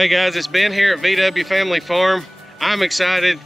Hey guys, it's Ben here at VW Family Farm. I'm excited,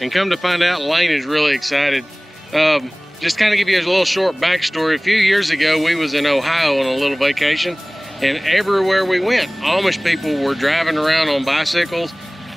and come to find out, Lane is really excited. Um, just kind of give you a little short backstory. A few years ago, we was in Ohio on a little vacation, and everywhere we went, Amish people were driving around on bicycles,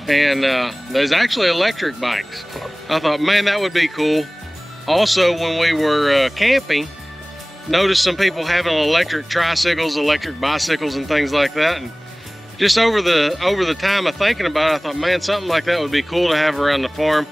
and uh, there's actually electric bikes. I thought, man, that would be cool. Also, when we were uh, camping, noticed some people having electric tricycles, electric bicycles, and things like that. And just over the over the time of thinking about it, I thought, man, something like that would be cool to have around the farm.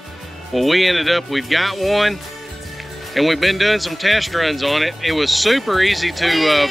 Well, we ended up, we've got one, and we've been doing some test runs on it. It was super easy to, uh,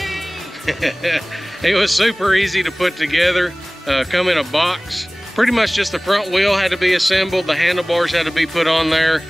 it was super easy to put together, uh, come in a box. Pretty much just the front wheel had to be assembled, the handlebars had to be put on there.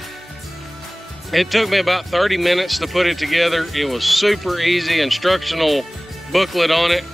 It took me about 30 minutes to put it together. It was super easy, instructional booklet on it.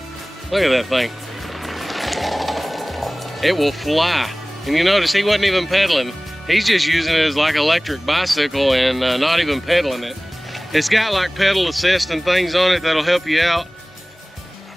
Look at that thing it will fly. And you notice he wasn't even pedaling. He's just using it as like electric bicycle and uh, not even pedaling it. It's got like pedal assist and things on it that'll help you out.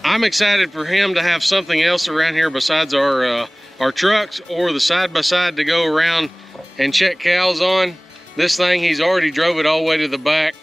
I'm excited for him to have something else around here besides our uh, our trucks or the side-by-side -side to go around and check cows on. This thing, he's already drove it all the way to the back.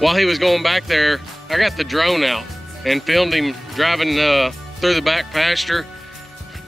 While he was going back there, I got the drone out and filmed him driving uh, through the back pasture.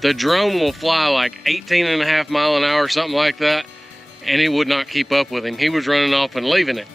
The drone will fly like 18 and a half mile an hour, something like that, and it would not keep up with him. He was running off and leaving it.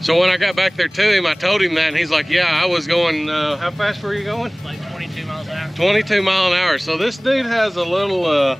So when I got back there to him, I told him that, and he's like, yeah, I was going, uh, how fast were you going? Like 22 miles an hour. 22 mile an hour. So this dude has a little, uh,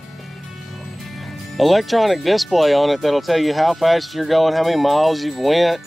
electronic display on it that'll tell you how fast you're going, how many miles you've went.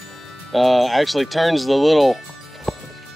Uh, actually turns the little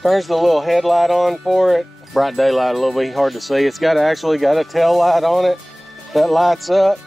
turns the little headlight on for it. Bright daylight a little bit hard to see. It's got actually got a tail light on it that lights up.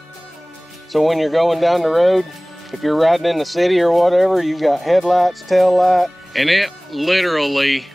So when you're going down the road, if you're riding in the city or whatever, you've got headlights, tail light, and it literally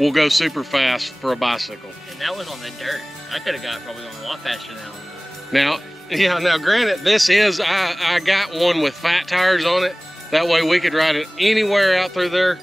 will go super fast for a bicycle. And that was on the dirt. I could have got probably going a lot faster now. Now, yeah, now granted, this is, I, I got one with fat tires on it. That way we could ride it anywhere out through there.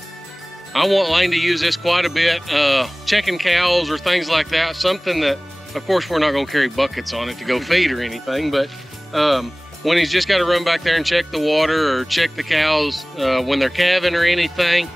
I want Lane to use this quite a bit, uh, checking cows or things like that. Something that, of course, we're not gonna carry buckets on it to go feed or anything, but um, when he's just gotta run back there and check the water or check the cows uh, when they're calving or anything.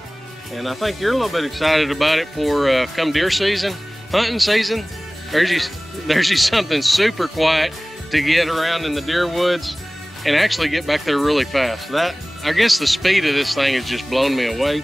And I think you're a little bit excited about it for uh, come deer season, hunting season. There's you, there's you something super quiet to get around in the deer woods and actually get back there really fast. That I guess the speed of this thing has just blown me away.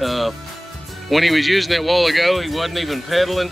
Uh, when he was using it a while ago, he wasn't even pedaling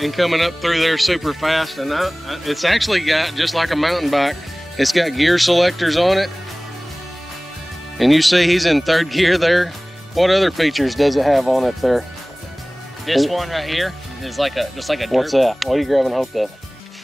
and coming up through there super fast. And I, I, it's actually got, just like a mountain bike, it's got gear selectors on it. And you see he's in third gear there. What other features does it have on it there? This one right here is like a just like a What's dirt. that? What are you grabbing hold of?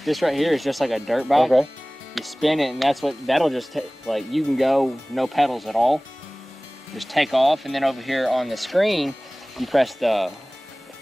This right here is just like a dirt bike. Okay. You spin it, and that's what that'll just ta- like you can go no pedals at all. Just take off, and then over here on the screen, you press the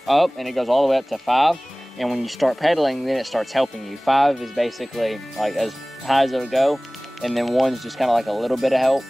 up, and it goes all the way up to five. And when you start pedaling, then it starts helping you. Five is basically like as high as it'll go, and then one's just kind of like a little bit of help.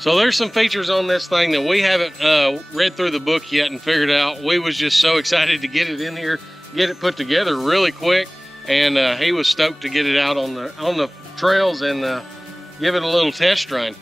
So there's some features on this thing that we haven't uh, read through the book yet and figured out. We was just so excited to get it in here, get it put together really quick, and uh, he was stoked to get it out on the on the trails and uh, give it a little test run.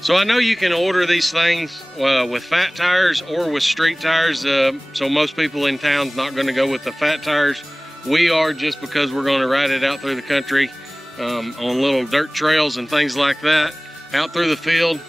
So I know you can order these things uh, with fat tires or with street tires. Uh, so most people in town's not going to go with the fat tires. We are just because we're going to ride it out through the country um, on little dirt trails and things like that, out through the field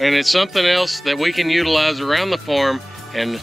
and it's something else that we can utilize around the farm and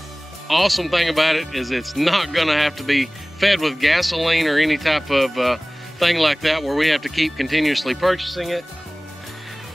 awesome thing about it is it's not going to have to be fed with gasoline or any type of uh, thing like that where we have to keep continuously purchasing it.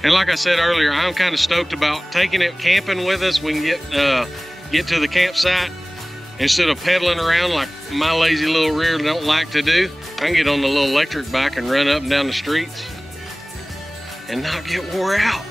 And like I said earlier I'm kind of stoked about taking it camping with us. We can get uh, get to the campsite instead of pedaling around like my lazy little rear don't like to do. I can get on the little electric bike and run up and down the streets and not get wore out.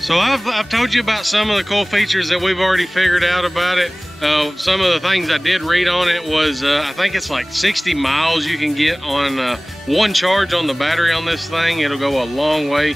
So I've, I've told you about some of the cool features that we've already figured out about it. Uh, some of the things I did read on it was, uh, I think it's like 60 miles you can get on uh, one charge on the battery on this thing. It'll go a long way.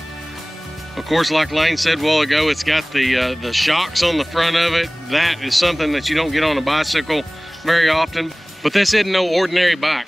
Of course, like Lane said a while ago, it's got the, uh, the shocks on the front of it. That is something that you don't get on a bicycle very often. But this isn't no ordinary bike.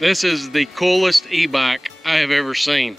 This is the coolest e-bike I have ever seen.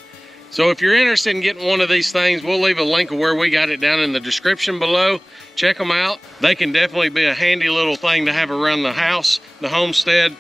So if you're interested in getting one of these things, we'll leave a link of where we got it down in the description below. Check them out. They can definitely be a handy little thing to have around the house, the homestead,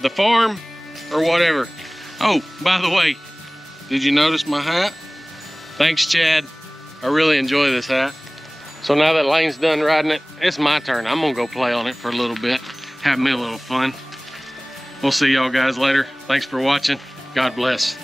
the farm, or whatever. Oh, by the way, did you notice my hat? Thanks, Chad. I really enjoy this hat. So now that Lane's done riding it, it's my turn. I'm gonna go play on it for a little bit, have me a little fun. We'll see y'all guys later. Thanks for watching. God bless.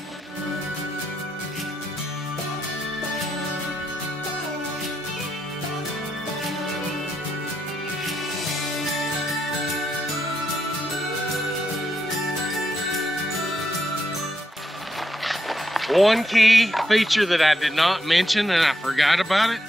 One key feature that I did not mention and I forgot about it,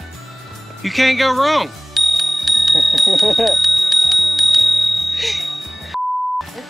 you can't go wrong. This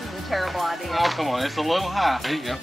is a terrible idea. Oh, come on, it's a little high. There you go.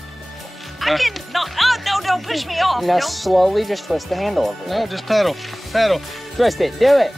I uh, can no, oh uh, no, don't push me off. Now Don't. slowly just twist the handle over. No, just pedal, pedal. Twist it. Do it.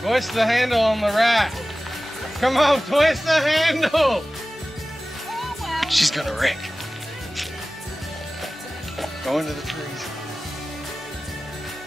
Twist the handle on the right. Come on, twist the handle. Oh, wow. She's gonna wreck. Go into the trees.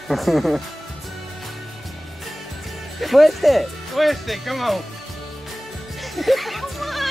Twist it. Twist it, come on.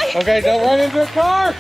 Oh. Okay, don't run into a car.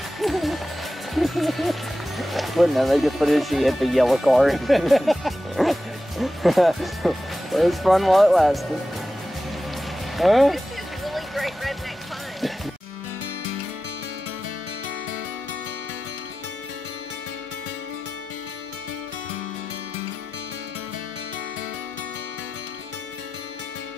Wouldn't that make it funny if she hit the yellow car? it was fun while it lasted. Huh? This is really great redneck